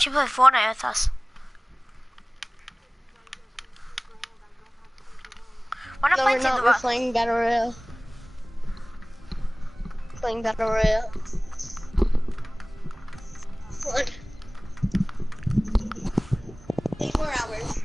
Don't you play Fortnite with us? Why not No, play we're not. We're playing Battle Royale. Playing Battle Royale. Eight more hours.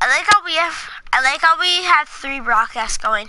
I like how we have. I like how we have three broadcasts going.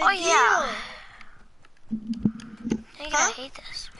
Oh, yeah. deal. You're Huh? gonna hate this.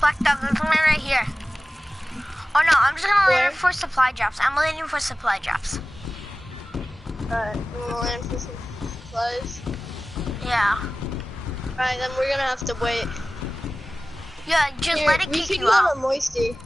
Black Dog, there's one right here. Oh no, I'm just gonna land for supply drops. I'm landing for supply drops. Alright, we wanna land for some supplies. Yeah. Alright, then we're gonna have to wait. Yeah, just Here, let it we kick you go out. to Moisty.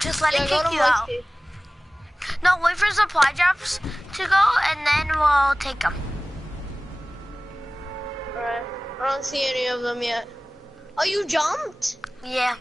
Just let yeah, it go kick you out. No, wait for supply drops to go, and then we'll take them. Alright. I don't see any of them yet. Oh, you jumped? Yeah.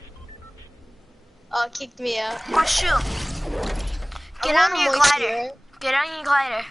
Oh, it kicked me out. Oh shoot. Get on your glider. right? Get on your glider.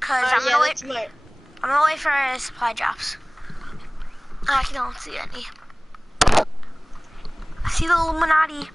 Cause Alright, I'm yeah, gonna wait. I'm gonna wait for supply drops. I don't see any. I see the Illuminati.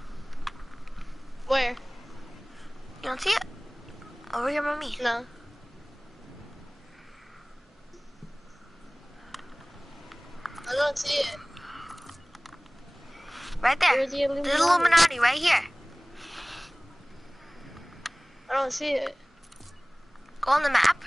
Where? You don't see it? Over here by me. No. I don't see it. Right there. Where's the Illuminati right here. I don't see it. Go on the map.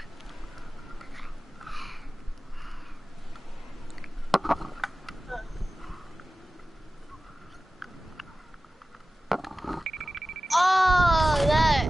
Oh, that.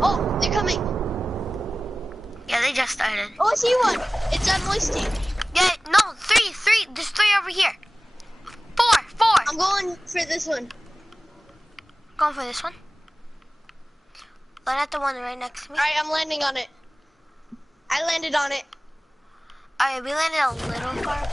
Oh, they're coming. Yeah, they just started. Oh, I see one. It's at Moisty. Yeah, no, three, three. There's three over here. Four, four. I'm going for this one. Going for this one. Land at the one right next to me. Alright, I'm landing on it. I landed on it. Alright, we landed a little far.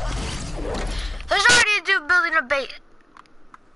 There's already a dude building a bait.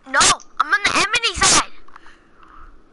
No, I'm on the enemy side.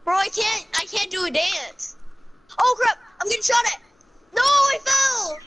Bro, I can't, I can't do a dance. Oh crap, I'm getting shot at. No, I fell.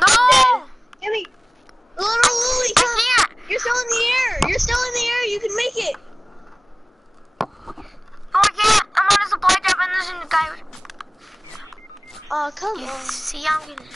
No, me. Little Lily. I can't. You're still in the air. You're still in the air. You can make it. Oh, I can't. I'm on a supply drop and there's a guy. Oh, come You on. see, I'm gonna.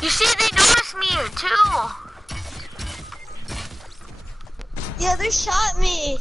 You see, they noticed me too. Yeah, they shot me.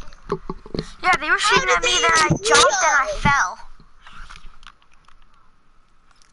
Yeah, they were shooting at me, then I jumped and I fell.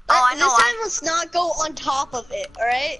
Oh, I know. This I- time, let's not go on top of it. All right.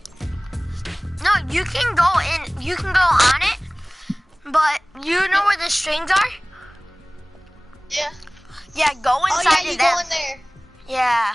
No, you can go in. You can go on it, but you know where the strings are. Yeah. Yeah, go inside Oh yeah, you go in there. Yeah.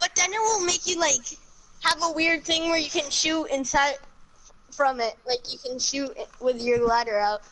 But then it will make you like have a weird thing where you can shoot inside from it. Like you can shoot with your ladder out.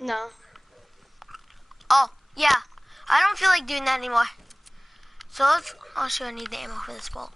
No. Oh, yeah. I don't feel like doing that anymore. So let's. Oh, shoot, I need the ammo for this bolt.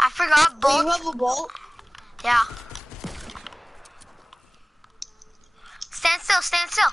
I forgot Do you have a bolt? Yeah. Stand still, stand still.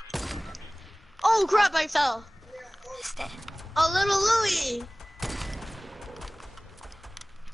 Oh crap! I fell. Stay. Oh, little Louie.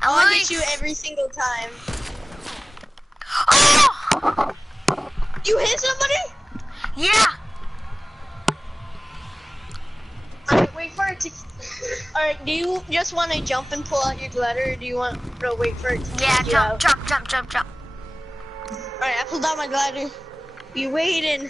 I'm oh, I'll hit you every single time. Oh! You hit somebody? Yeah. Alright, wait for it to. Alright, do you just want to jump and pull out your glider, or do you want to wait for it to Yeah, jump, jump, jump, jump, jump. Alright, I pulled out my glider. You waiting?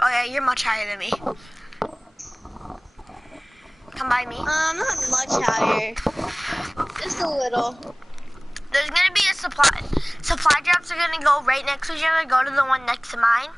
Oh yeah, you're much higher than me. Come by me. Uh, I'm not much higher. Just a little. There's gonna be a supply. Supply drops are gonna go right next to each other. Go to the one next to mine.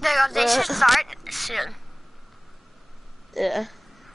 Go. They should uh. start soon. Yeah.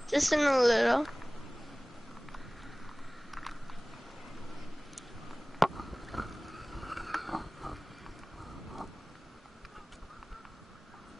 Just in a little.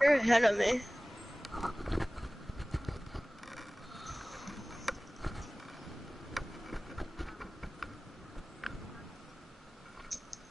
You're ahead of me.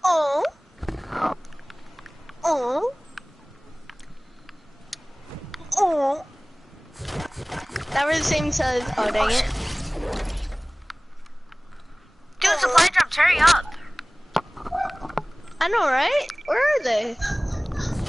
Oh. Oh. Oh. The same size. Oh, dang it. Dude, supply drops, hurry up. I know, right? Where are they?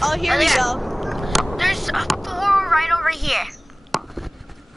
Oh, here Oh, we go. There's four right over here.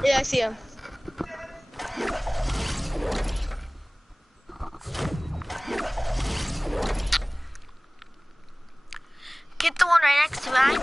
Yeah, I see them. Get the one right next to mine.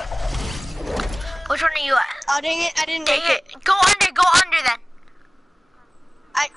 Which one are you at? Oh, dang it. I didn't Dang make it. it. Go under, go under then. I.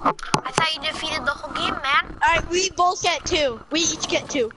I thought you defeated the whole game, man. Alright, we both get two. We each get two.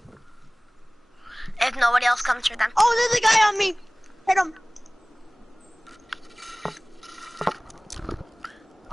If nobody else comes for them. Oh, there's a guy on me. Hit him.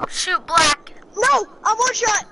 Shoot, black. No, I'm one shot.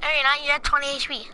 There you're not, you're at 20 HP.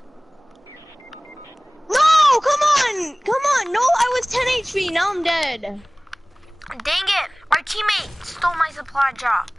No, come on. Come on. No, I was 10 HP. Now I'm dead. Dang it. Our teammate stole my supply drop.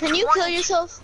Can you kill yourself?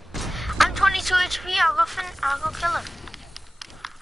I'm 22 HP. I'll go fin. I'll go kill him.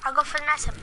I'll go finesse him.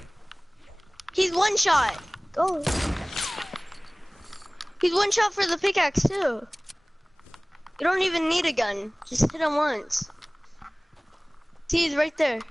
He's one shot. Go. He's one shot for the pickaxe too. You don't even need a gun. Just hit him once. See, he's right there.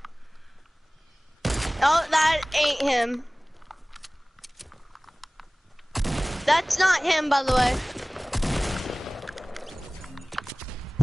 Oh, that ain't him. That's not him, by the way.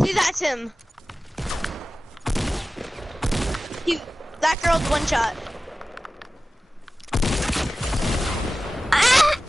See, that's him. He, that girl's one shot. Ah!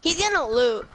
He's gonna loot.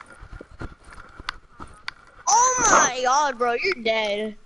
Oh my god, bro, you're dead.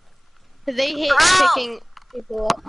They hit Bro. picking people up.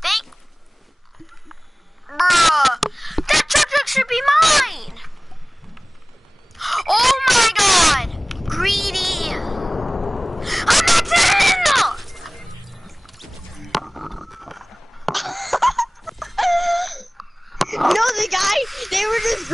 Thank. Bruh. That truck truck should be mine. Oh my god. Greedy. I'm not in. no, the guy, they were just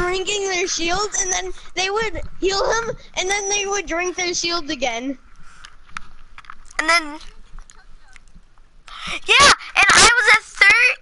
shields and then they would heal him and then they would drink their shields again. And then. Yeah, and I was at third.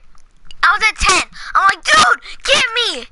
I was at 10. I'm like, dude, get me.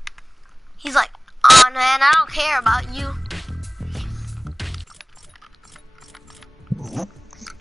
He's like, oh man, I don't care about you.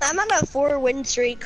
I'm on a four win streak.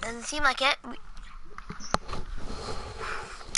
Doesn't seem like it. We-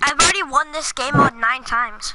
I've already won this game mode nine times.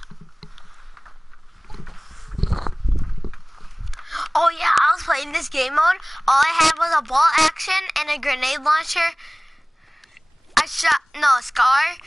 Oh yeah, I was playing this game mode. All I had was a bolt action and a grenade launcher. I shot no scar.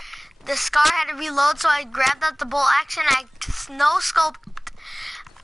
The scar had to reload, so I grabbed out the bolt action. I no scope.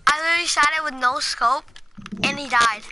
I literally shot it with no scope, and he died.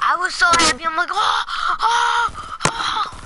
I was so happy. I'm like, oh, oh, oh.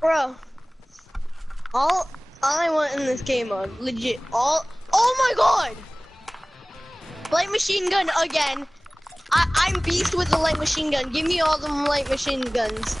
Bro, all, all I want in this game mode, legit, all, oh my god! Light machine gun again. I, I'm beast with the light machine gun. Give me all the light machine guns.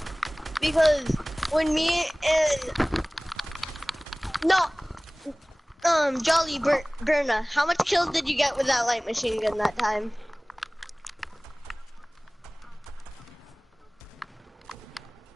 Because when me and, no, um, Jolly Ber Berna, how much kills did you get with that light machine gun that time?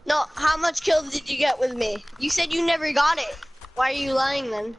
No, how much kills did you get with me? You said you never got it. Why are you lying then?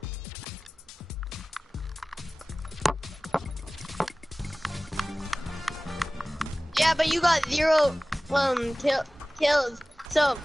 Yeah, but you got zero um kill kills. So,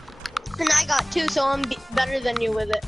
and I got two, so I'm be better than you with it.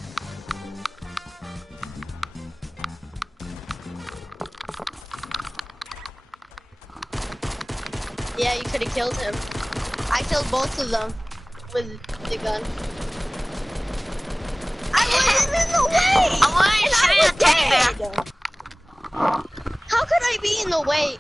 Yeah, you could have killed him. I killed both of them with the gun. I wasn't in the way! I wasn't and shooting I a teddy bear. How could I be in the way,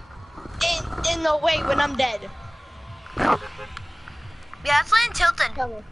in, in the way when I'm dead? Yeah, let's land Tilton. Tell.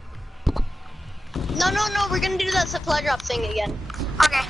No, no, no, we're gonna do that supply drop thing again. Okay.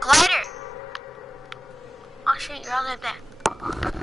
Glider. Oh shit, you're all the there.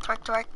twerk,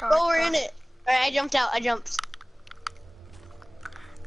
twerk, Oh, we're in it. Alright, I jumped out, I jumped.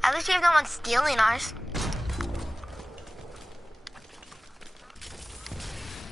At least you have no one stealing ours.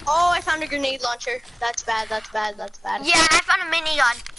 Oh, I found a grenade launcher. That's bad, that's bad, that's bad. Yeah, I found a minigun.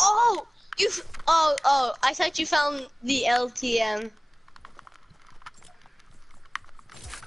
Oh, you. F- oh, oh, I thought you found the LTM.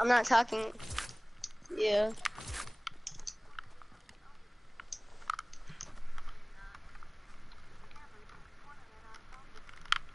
I'm not talking. Yeah.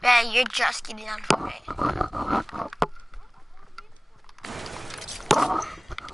Yeah, you're just getting on for me.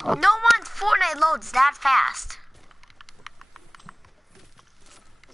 No one's Fortnite loads that fast.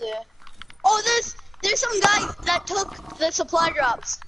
Yeah. Oh, there's there's some guy that took the supply drops.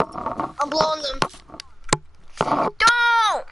I'm blowing them. Don't!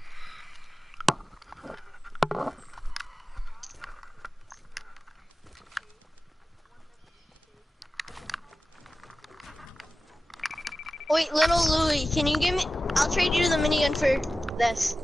Wait, little Louie, can you give me? I'll trade you the minigun for this.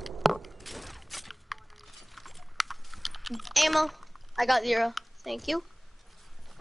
Ammo. I got zero. Thank you.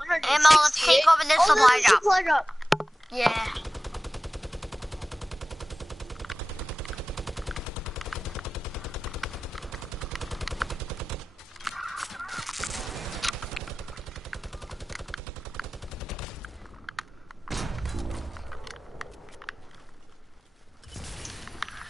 Ammo, let's take 168. over this oh, supply there's drop. supply drop. Yeah.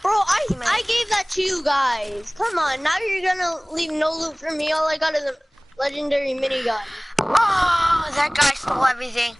Bro, I Give me I it. gave that to you guys. Come on, now you're gonna leave no loot for me. All I got is a legendary minigun. Oh, that guy stole everything.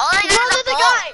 All I got is the guy.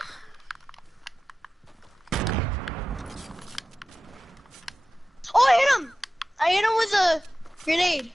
Oh, I hit him. I hit him with a grenade.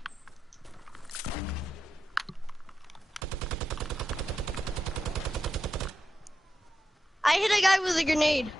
I hit a guy with a grenade.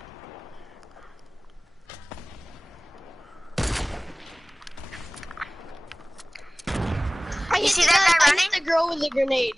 You see the that guy I running? hit the girl with a grenade.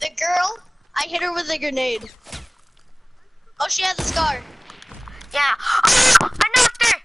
The girl, I hit her with a grenade. Oh, she has a scar. Yeah. Oh, I knocked her.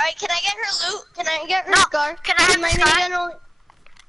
Alright, can I get her loot? Can I get her No, scar? can I have my the scar? minigun only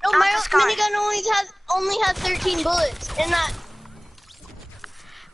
No, I my the minigun only has only has 13 bullets. And that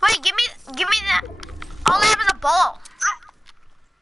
Wait, give me, give me that. All I have is a ball.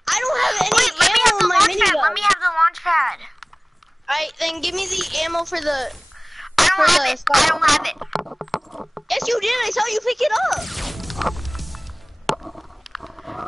I don't have any Wait, let me have the launch pad. Let me have the launch pad. Alright, then give me the ammo for the I don't have it. I don't have it. Yes you did, I saw you pick it up.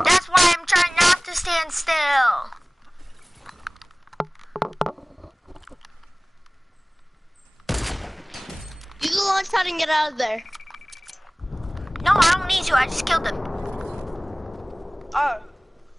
That's why I'm trying not to stand still. Use the launch pad and get out of there. No, I don't need you. I just killed him. Oh.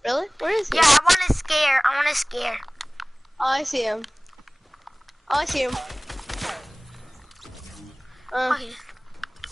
Really? Where is he? Yeah, I want to scare. I want to scare. Oh, I see him. Oh, I see him. Oh, Uh,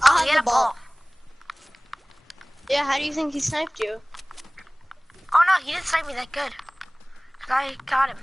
I'll he have the a ball. ball. Yeah, how do you think he sniped you? Oh no, he didn't snipe me that good. I got him.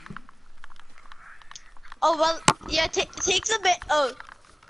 Oh, well, yeah, ta take the bit. Oh,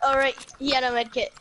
all right, he had a med kit.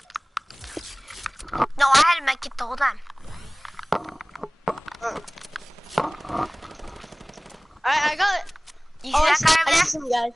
No, I had a med kit the whole time. Uh. Alright, I got it. You Oh, I that see, guy I over see some guys.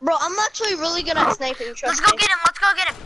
Bro, I'm actually really good at sniping, Let's go me. get him. Let's go get him.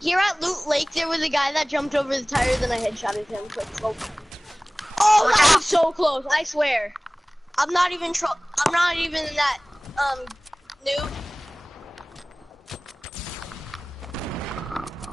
Here at Loot Lake, there was a guy that jumped over the tires and I headshotted him. Quick scope. Oh, that was so close. I swear. I'm not even tro- I'm not even that um noob.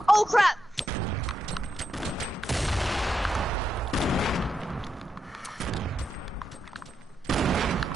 Oh crap!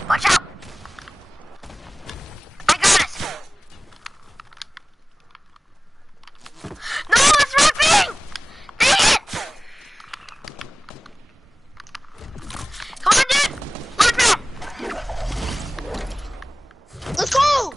Watch out. I got it. No, it's ripping. Dang it. Come on, dude. Launch pad. Let's go!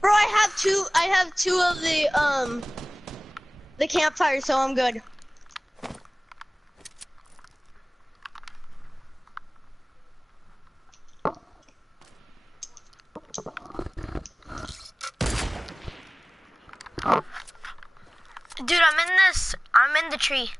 Bro, I have two. I have two of the um the campfire, so I'm good. Dude, I'm in this. I'm in the tree.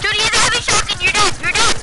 Dude, he's a heavy shotgun. You're dead. You're dead.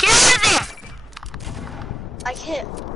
Get out of there. I can't.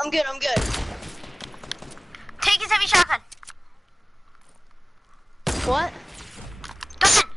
I'm good. I'm good. Take his heavy shotgun. What? Dustin.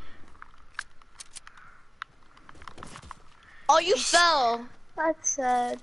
Oh, you fell. That's sad.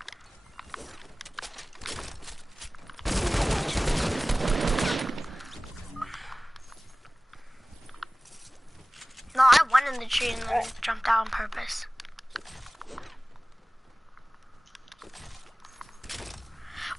No, I went in the tree and then jumped out on purpose.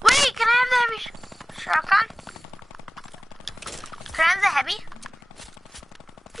Wait, can I have the heavy sh- shotgun? Can I have the heavy?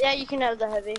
Yeah, you can have the heavy.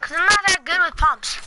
Cause I'm not that good with pumps.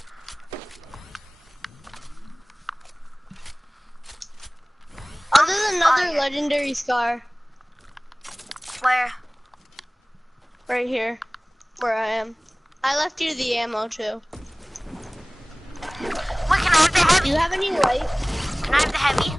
Oh, there's another legendary scar Where? right here, where I am. I left you the ammo too. What can I have the heavy? Do you have any light? Can I have the heavy?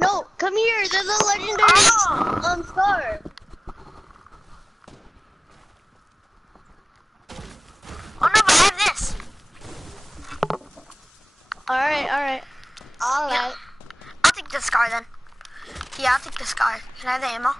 No, come here. There's a legendary Oh. um scar. Oh no, but I have this. All right, all right, all Yeah. I'll take the scar then. Yeah, I'll take the scar. Can I have the ammo?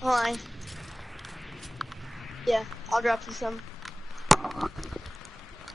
Hold on. Yeah, I'll drop you some.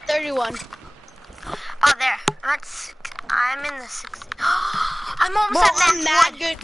31. Oh, there. I'm at six. I'm in the 60. I'm almost at I'm mad one. good.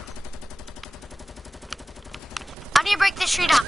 How do you break this tree down?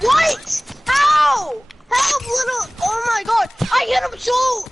What? How? Help, little. Oh my god. I hit him so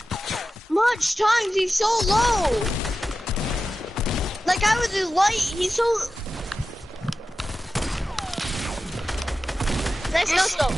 much times. He's so low. Like, I was his light. He's so. Nice no This- scope.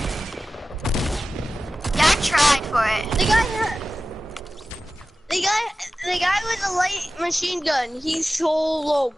Yeah, I tried for it. The guy. The guy, the guy with the light machine gun, he's so low.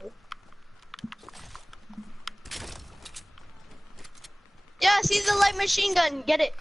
Yes, he's a light machine gun. Get it.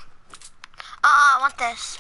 Uh, I want this.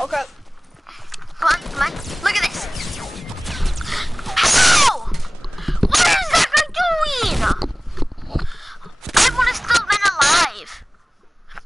Okay. Come on, come on. Look at this. How? What is that guy doing? I would have still been alive.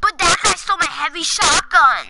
But that guy stole my heavy shotgun.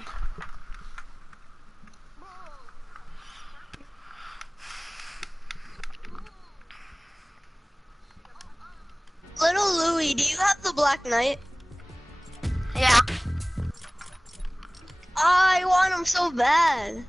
Little Louie, do you have the Black Knight? Yeah. I want him so bad.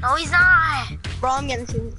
No, he's not. Bro, I'm getting to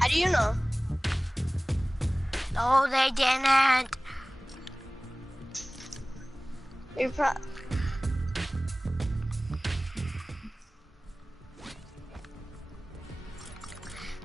How do you know? No, they didn't. You're pro-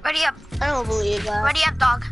Ready up. I don't believe that. Ready up, dog.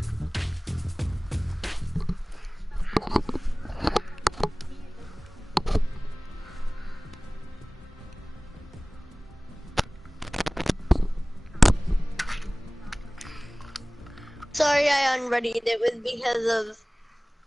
Sorry I unreadied. It was because of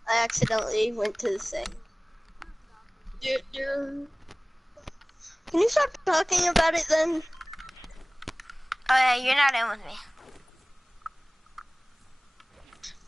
I accidentally went to the thing. Do, do. Can you stop talking about it then? Oh yeah, you're not in with me.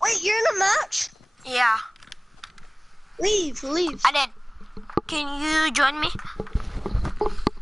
Wait, you're in a match? Yeah, Leave, leave. I did. Can you join me?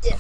Yeah.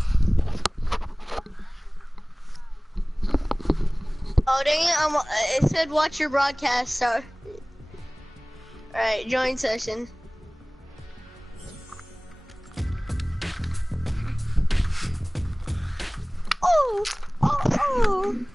Oh dang it! I'm, uh, it said watch your broadcast. So, all right, join session. Oh, oh, oh, oh,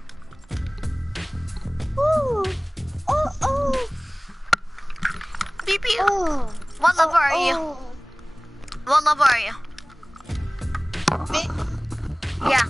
oh. What level are you? oh. What level are you? Me, Yeah,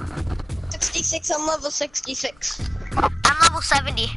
66. I'm level 66. I'm level 70.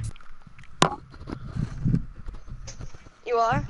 You are?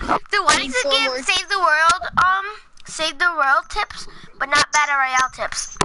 Dude, why does give save the world, um, save the world tips, but not battle royale tips?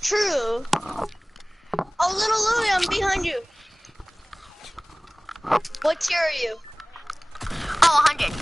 True. Oh, little Louie, I'm behind you. What tier are you? Oh, 100.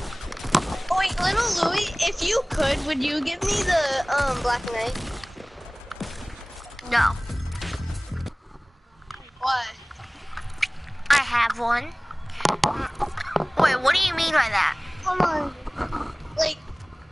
Oh, wait, little Louie, if you could, would you give me the um Black Knight? No, Why? I have one. Wait, what do you mean by that? Come on. Like,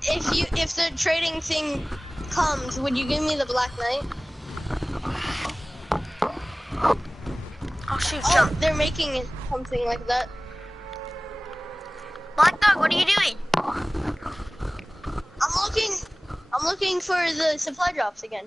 if you if the trading thing comes, would you give me the Black Knight? Oh shoot, Oh, jump. they're making something like that. Black Dog, what are you doing? I'm looking. I'm looking for the supply drops again.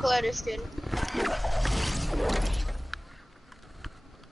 Glider skin.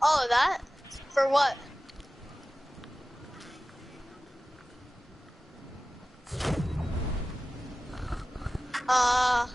Oh, that? For what? Uh,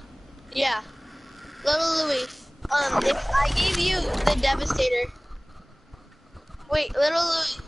yeah. Little Louis, um, if I gave you the Devastator, wait, little Louis,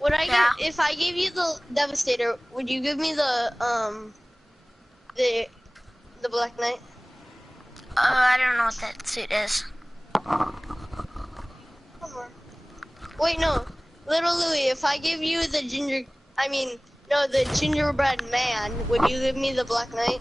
would I Yeah. give, if I gave you the Devastator, would you give me the, um, the, the Black Knight? Uh, I don't know what that suit is. Come on. Wait, no, little Louis, if I give you the ginger, I mean, no, the gingerbread man, would you give me the Black Knight?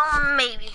Um, maybe.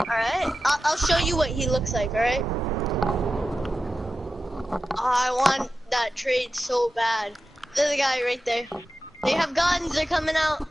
Alright, I'll, I'll show you what he looks like, alright? I want that trade so bad. There's a guy right there. They have guns, they're coming out.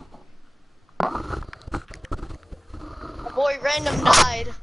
A boy random died, You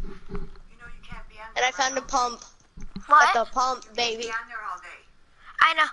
know you can't be on and I found a pump. At the pump, baby. on there all day. I know.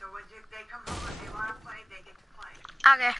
So when they come home and they want to play, they get to play. Okay.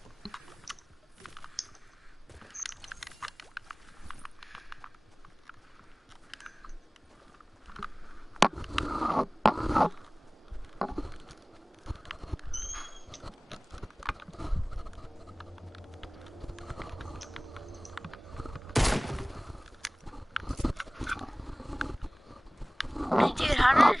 Hey, dude, how did...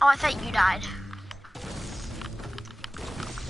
Oh, I thought you died.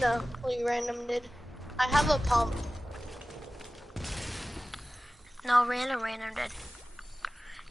No, we random did. I have a pump. No, random random did.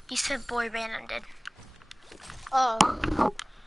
You said boy random did. Oh.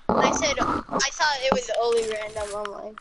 I said, I thought it was only random online.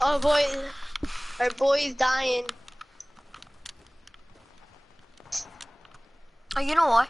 Oh boy, our boy's dying. Oh, you know what?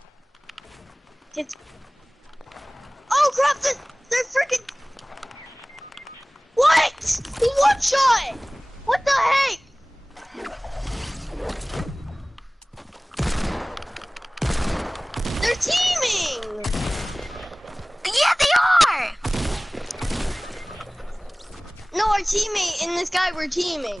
No, our teammate and this guy were teaming.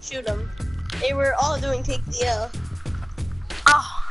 Shoot them. They were all doing take the L. Oh.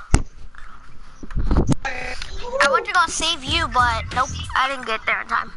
I want to go save you, but nope. I didn't get there in time.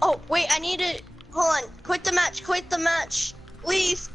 Oh, wait, I need to. Hold on. Quit the match. Quit the match. Leave.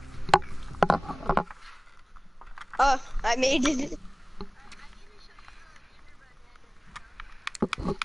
Oh, I made it.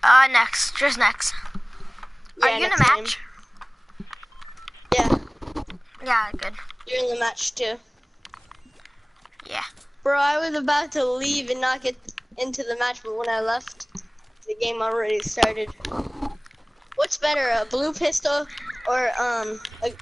Uh, next, just next. Are Yeah, you in a match? Yeah, Yeah, good. you're in the match too. Bro, I was about to leave and not get into the match, but when I left, the game already started. What's better, a blue pistol or um a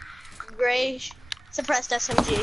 gray suppressed SMG?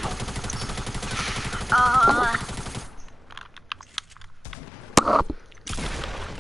Uh.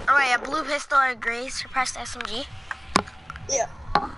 Oh wait, a blue pistol or a gray suppressed SMG? Yeah. Uh,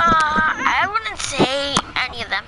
I wouldn't say any of them.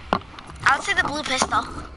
I would say the blue pistol.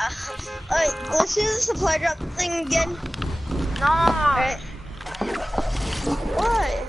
Uh, Alright, let's do the supply drop thing again. No, Alright. Why?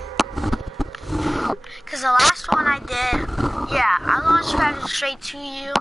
because the last one I did, yeah, I launched pad straight to you.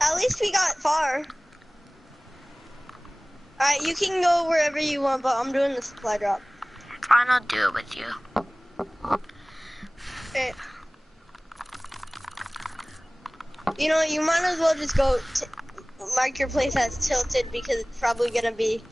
At least we got far. Alright, you can go wherever you want, but I'm doing the supply drop. I'll do it with you. Okay. You know, you might as well just go t- mark your place as tilted because it's probably gonna be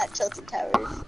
at tilted towers.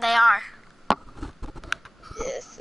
They are. Yes.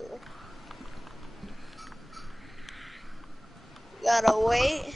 Gotta wait.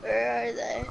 Where are they?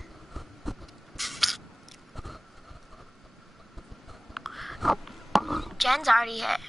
Jen's already hit.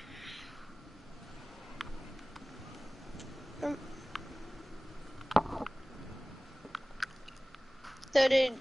So did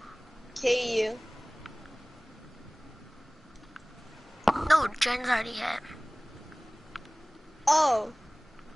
KU. No, Jen's already hit. Oh.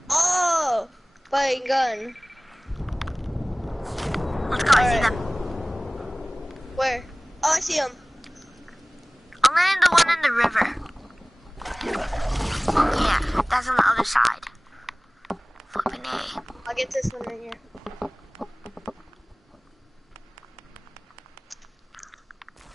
Oh! By gun. Let's go, I see them. Where? Oh, I see them. I'm landing the one in the river. Yeah, that's on the other side. Flipping A. I'll get this one right here.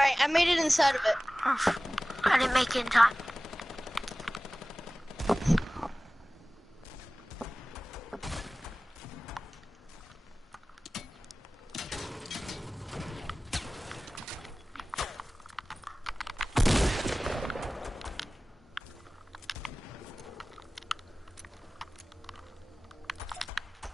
Alright, I made it inside of it. Oh, I didn't make it in time.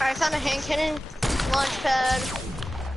Alright, I found a hand cannon, launch pad,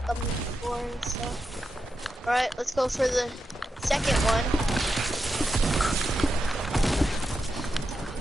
um, boring stuff. Alright, let's go for the second one.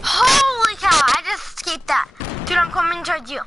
Holy cow, I just escaped that. Dude, I'm coming towards you.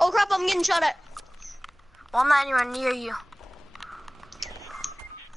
Oh crap, I'm getting shot at. Well, I'm not anywhere near you.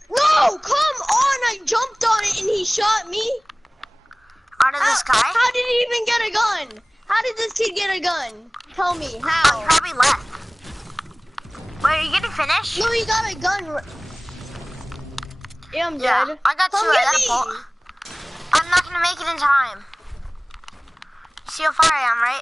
No, come on, I jumped on it and he shot me. Out of the How, sky? how did he even get a gun? How did this kid get a gun? Tell me, Oh, how? he probably left. Wait, are you getting finished? No, he got a gun. Yeah, I'm Yeah, dead. I got two. Come I get got a me. bolt. I'm not gonna make it in time. See how far I am, right?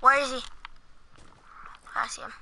Where is he? I see him.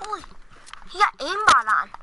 Holy, he got aimbot on.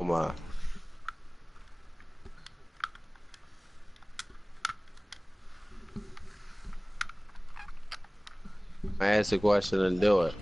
Talking about? I asked a question and do it.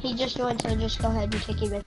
He just joined, so just go ahead and take him in.